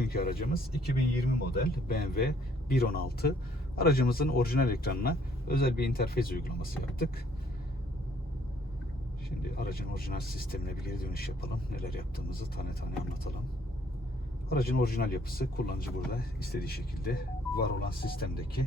Bugünkü aracımız 2020 model BMW 116. Aracımızın orijinal ekranına özel bir interfez uygulaması yaptık. Şimdi aracın orijinal sistemine bir geri dönüş yapalım. Neler yaptığımızı tane tane anlatalım. Aracın orijinal yapısı kullanıcı burada istediği şekilde var olan sistemdeki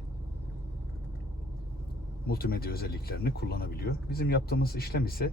multimedya özelliklerini kullanabiliyor. Bizim yaptığımız işlem ise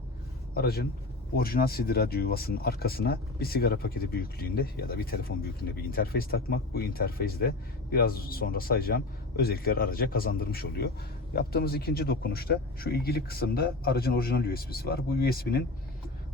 aracın orijinal CD radyo yuvasının arkasına bir sigara paketi büyüklüğünde ya da bir telefon büyüklüğünde bir interfez takmak. Bu interfez de biraz sonra sayacağım özellikler araca kazandırmış oluyor. Yaptığımız ikinci dokunuşta şu ilgili kısımda aracın orijinal USB'si var. Bu USB'nin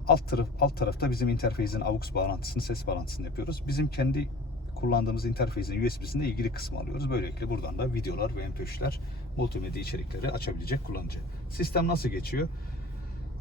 alt taraf alt tarafta bizim interfezin AUX bağlantısını, ses bağlantısını yapıyoruz. Bizim kendi kullandığımız interfezin USB'sinde ilgili kısmı alıyoruz. Böylelikle buradan da videolar ve MP3'ler, multimedya içerikleri açabilecek kullanıcı. Sistem nasıl geçiyor?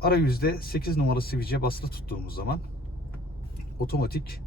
Arayüzde 8 numaralı switch'e basılı tuttuğumuz zaman otomatik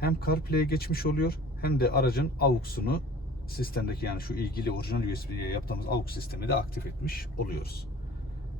hem CarPlay'e geçmiş oluyor hem de aracın AUX'unu sistemdeki yani şu ilgili orijinal USB'ye yaptığımız AUX sistemi de aktif etmiş oluyoruz.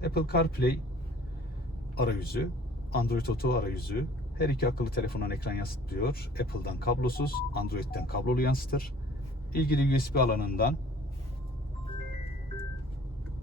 Apple CarPlay arayüzü, Android Auto arayüzü her iki akıllı telefonun ekran yansıtıyor. Apple'dan kablosuz, Android'den kablolu yansıtır. İlgili USB alanından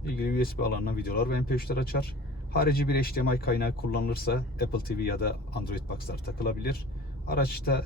ilgili USB alanına videolar ve MP3'ler açar. Harici bir HDMI kaynağı kullanılırsa Apple TV ya da Android Box'lar takılabilir. Araçta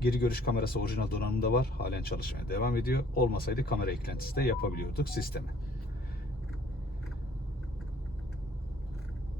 geri görüş kamerası orijinal donanımda var. Halen çalışmaya devam ediyor. Olmasaydı kamera eklentisi de yapabiliyorduk sisteme.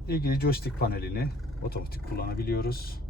İlgili joystick panelini otomatik kullanabiliyoruz.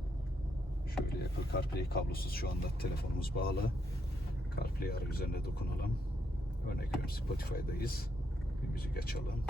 Şöyle Apple CarPlay kablosuz şu anda telefonumuz bağlı. CarPlay arayüzlerine dokunalım. Örnek veriyorum Spotify'dayız. Bir müzik açalım.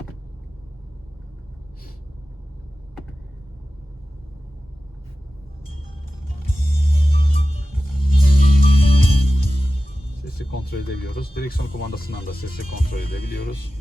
Edebiliyoruz. Direksiyon kumandasından da sesi kontrol edebiliyoruz.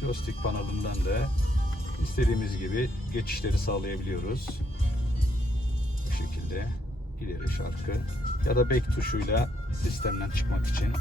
Joystick panelinden de istediğimiz gibi geçişleri sağlayabiliyoruz. Bu şekilde ileri şarkı ya da back tuşuyla sistemden çıkmak için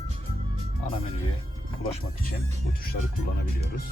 ana menüye ulaşmak için bu tuşları kullanabiliyoruz.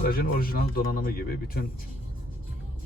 Aracın orijinal donanımı gibi bütün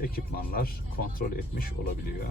ekipmanlar kontrol etmiş olabiliyor.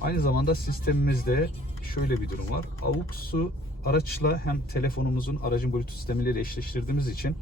Aynı zamanda sistemimizde şöyle bir durum var. AUX'u araçla hem telefonumuzun aracın Bluetooth sistemiyle eşleştirdiğimiz için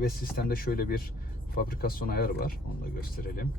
ve sistemde şöyle bir fabrikasyon ayarı var. Onu da gösterelim.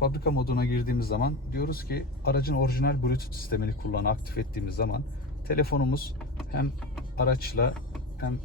Fabrika moduna girdiğimiz zaman diyoruz ki aracın orijinal Bluetooth sistemini kullan aktif ettiğimiz zaman telefonumuz hem araçla hem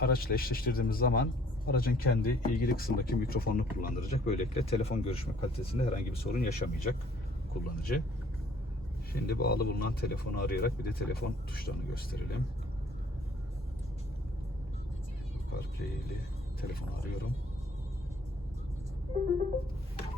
araçla eşleştirdiğimiz zaman aracın kendi ilgili kısımdaki mikrofonunu kullandıracak. Böylelikle telefon görüşme kalitesinde herhangi bir sorun yaşamayacak kullanıcı. Şimdi bağlı bulunan telefonu arayarak bir de telefon tuşlarını gösterelim. CarPlay ile telefonu arıyorum.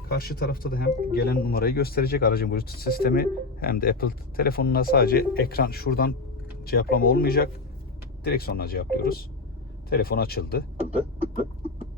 Karşı tarafta da hem gelen numarayı gösterecek aracın Bluetooth sistemi hem de Apple telefonuna sadece ekran şuradan cevaplama olmayacak. Direksiyonla cevaplıyoruz. Telefon açıldı.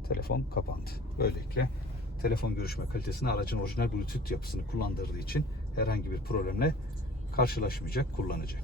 Telefon kapandı. Böylelikle telefon görüşme kalitesini aracın orijinal Bluetooth yapısını kullandırdığı için herhangi bir problemle karşılaşmayacak kullanıcı.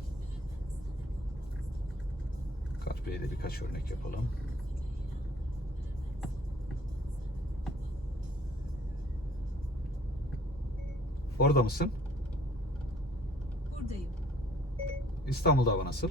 CarPlay'de birkaç örnek yapalım. Orada mısın? Buradayım. İstanbul'da hava nasıl?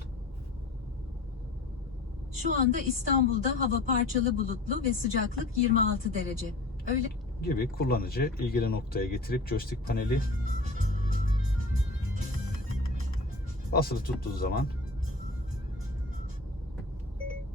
Şu anda İstanbul'da hava parçalı bulutlu ve sıcaklık 26 derece. Öyle gibi kullanıcı ilgili noktaya getirip joystick paneli basılı tuttuğu zaman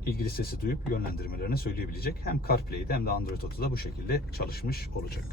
ilgili sesi duyup yönlendirmelerini söyleyebilecek. Hem CarPlay'de hem de Android Auto'da bu şekilde çalışmış olacak.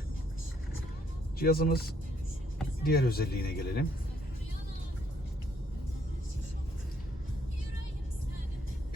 Cihazımız diğer özelliğine gelelim.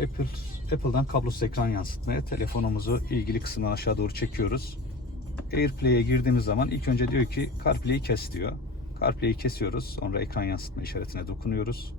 Apple Apple'dan kablosuz ekran yansıtmaya telefonumuzu ilgili kısmına aşağı doğru çekiyoruz. AirPlay'e girdiğimiz zaman ilk önce diyor ki CarPlay'i kes diyor. CarPlay'i kesiyoruz. Sonra ekran yansıtma işaretine dokunuyoruz.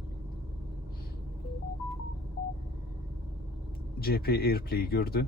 CP AirPlay'i gördü.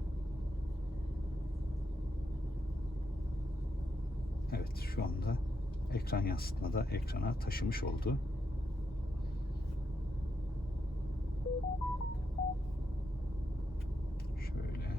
Evet şu anda ekran yansıtmada ekrana taşımış oldu. Şöyle.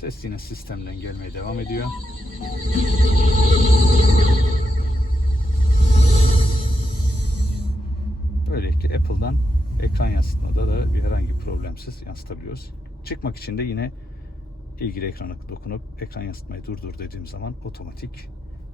Ses yine sistemden gelmeye devam ediyor. Böylelikle Apple'dan ekran yansıtmada da bir herhangi bir problemsiz yansıtabiliyoruz. Çıkmak için de yine ilgili ekrana dokunup ekran yansıtmayı durdur dediğim zaman otomatik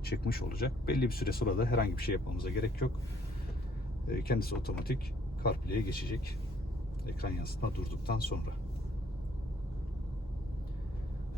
çıkmış olacak. Belli bir süre sonra da herhangi bir şey yapmamıza gerek yok. Ee, Kendisi otomatik CarPlay'e geçecek. Ekran yansıtma durduktan sonra.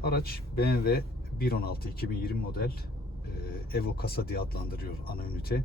Araç BMW 116 2020 model e, Evo kasa diye adlandırıyor ana ünite. E,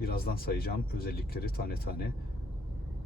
Birazdan sayacağım özellikleri tane tane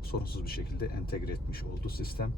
sorunsuz bir şekilde entegre etmiş oldu sistem.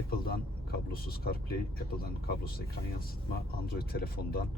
Apple'dan kablosuz CarPlay, Apple'dan kablosuz ekran yansıtma, Android telefondan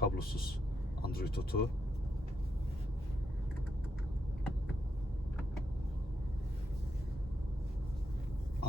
kablosuz Android Auto,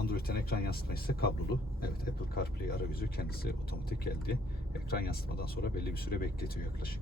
Android'ten ekran yansıtma ise kablolu. Evet Apple CarPlay arayüzü kendisi otomatik geldi. Ekran yansıtmadan sonra belli bir süre bekletiyor yaklaşık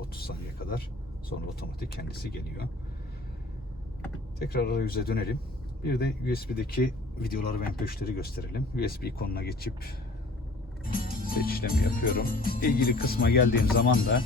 30 saniye kadar. Sonra otomatik kendisi geliyor. Tekrar arayüze dönelim. Bir de USB'deki videoları ve MP3'leri gösterelim. USB ikonuna geçip seç yapıyorum. İlgili kısma geldiğim zaman da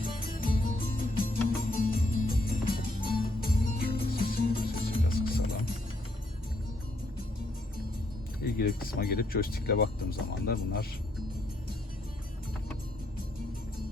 İlgili kısma gelip joystickle baktığım zaman da bunlar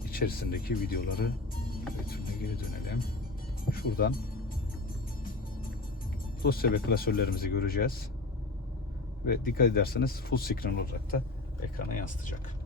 içerisindeki videoları üretime geri dönelim. Şuradan dosya ve klasörlerimizi göreceğiz. Ve dikkat ederseniz full screen olarak da ekrana yansıtacak.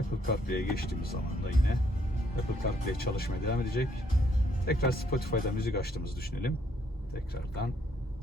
Apple CarPlay'e geçtiğimiz zaman da yine Apple CarPlay çalışmaya devam edecek. Tekrar Spotify'da müzik açtığımızı düşünelim. Tekrardan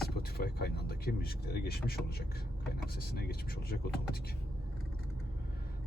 Spotify kaynağındaki müziklere geçmiş olacak. Kaynak sesine geçmiş olacak otomatik.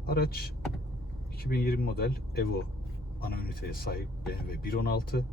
Araç 2020 model Evo ana üniteye sahip BMW 116.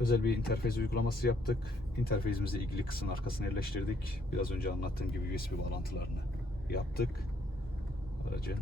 Özel bir interfez uygulaması yaptık. İnterfezimizle ilgili kısmın arkasına yerleştirdik. Biraz önce anlattığım gibi USB bağlantılarını yaptık. Aracın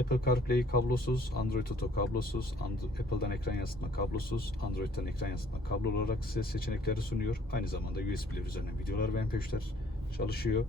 Apple CarPlay kablosuz, Android Auto kablosuz, Apple'dan ekran yansıtma kablosuz, Android'den ekran yansıtma kablolu olarak size seçenekleri sunuyor. Aynı zamanda USB'ler üzerinden videolar ve MP3'ler çalışıyor.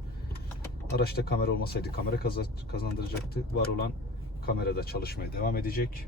Araçta kamera olmasaydı kamera kaza- kazandıracaktı. Var olan kamerada çalışmaya devam edecek.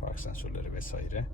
Park sensörleri vesaire.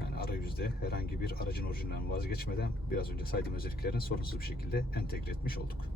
Yani arayüzde herhangi bir aracın orijinalinden vazgeçmeden biraz önce saydığım özelliklerin sorunsuz bir şekilde entegre etmiş olduk.